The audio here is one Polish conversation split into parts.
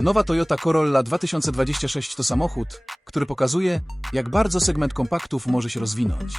Nowa Toyota Corolla 2026 to samochód, który pokazuje, jak bardzo segment kompaktów może się rozwinąć.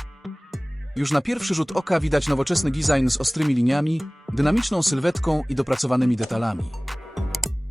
Już na pierwszy rzut oka widać nowoczesny design z ostrymi liniami, dynamiczną sylwetką i dopracowanymi detalami.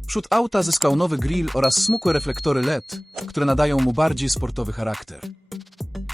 Przód auta zyskał nowy grill oraz smukłe reflektory LED, które nadają mu bardziej sportowy charakter.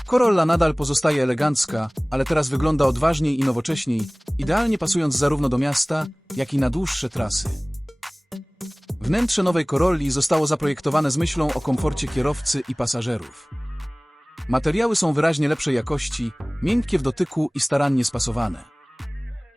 Corolla nadal pozostaje elegancka, ale teraz wygląda odważniej i nowocześniej, idealnie pasując zarówno do miasta, jak i na dłuższe trasy. Wnętrze nowej Corolli zostało zaprojektowane z myślą o komforcie kierowcy i pasażerów. Materiały są wyraźnie lepszej jakości, miękkie w dotyku i starannie spasowane.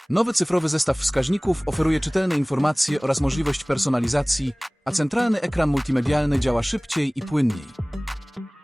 Nowy cyfrowy zestaw wskaźników oferuje czytelne informacje oraz możliwość personalizacji, a centralny ekran multimedialny działa szybciej i płynniej.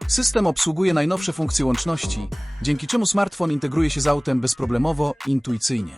System obsługuje najnowsze funkcje łączności, dzięki czemu smartfon integruje się z autem bezproblemowo intuicyjnie.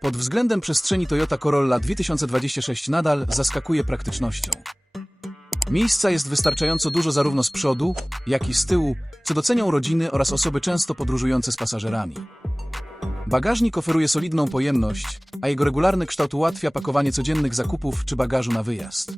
Pod względem przestrzeni Toyota Corolla 2026 nadal zaskakuje praktycznością. Miejsca jest wystarczająco dużo zarówno z przodu, jak i z tyłu, co docenią rodziny oraz osoby często podróżujące z pasażerami. Bagażnik oferuje solidną pojemność, a jego regularny kształt ułatwia pakowanie codziennych zakupów czy bagażu na wyjazd.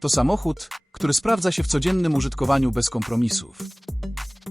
To samochód, który sprawdza się w codziennym użytkowaniu bez kompromisów.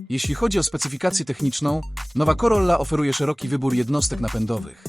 Jeśli chodzi o specyfikację techniczną, nowa Corolla oferuje szeroki wybór jednostek napędowych.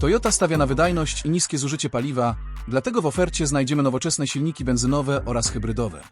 Toyota stawia na wydajność i niskie zużycie paliwa, dlatego w ofercie znajdziemy nowoczesne silniki benzynowe oraz hybrydowe.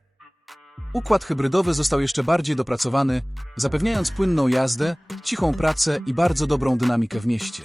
Układ hybrydowy został jeszcze bardziej dopracowany, zapewniając płynną jazdę, cichą pracę i bardzo dobrą dynamikę w mieście.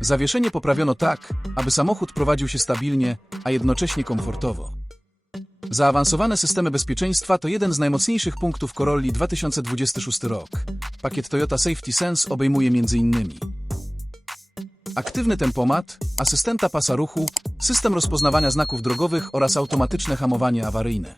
Zawieszenie poprawiono tak, aby samochód prowadził się stabilnie, a jednocześnie komfortowo. Zaawansowane systemy bezpieczeństwa to jeden z najmocniejszych punktów Corolli 2026 rok. Pakiet Toyota Safety Sense obejmuje m.in. Aktywny tempomat, asystenta pasa ruchu, system rozpoznawania znaków drogowych oraz automatyczne hamowanie awaryjne.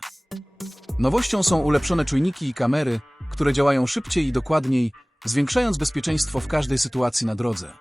Nowością są ulepszone czujniki i kamery, które działają szybciej i dokładniej, zwiększając bezpieczeństwo w każdej sytuacji na drodze.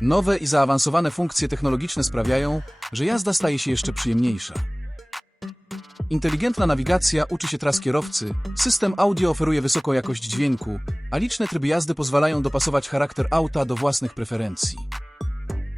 Nowe i zaawansowane funkcje technologiczne sprawiają, że jazda staje się jeszcze przyjemniejsza. Inteligentna nawigacja uczy się tras kierowcy, system audio oferuje wysoką jakość dźwięku, a liczne tryby jazdy pozwalają dopasować charakter auta do własnych preferencji.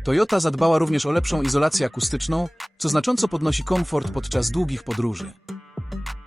Toyota zadbała również o lepszą izolację akustyczną, co znacząco podnosi komfort podczas długich podróży.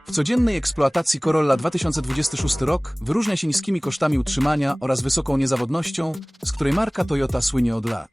W codziennej eksploatacji Corolla 2026 rok wyróżnia się niskimi kosztami utrzymania oraz wysoką niezawodnością, z której marka Toyota słynie od lat.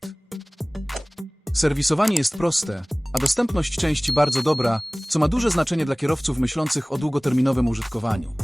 Serwisowanie jest proste, a dostępność części bardzo dobra, co ma duże znaczenie dla kierowców myślących o długoterminowym użytkowaniu.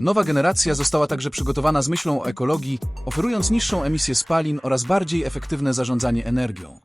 Nowa generacja została także przygotowana z myślą o ekologii, oferując niższą emisję spalin oraz bardziej efektywne zarządzanie energią.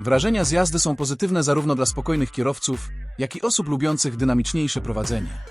Wrażenia z jazdy są pozytywne zarówno dla spokojnych kierowców, jak i osób lubiących dynamiczniejsze prowadzenie.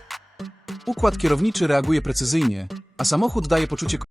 Układ kierowniczy reaguje precyzyjnie, a samochód daje poczucie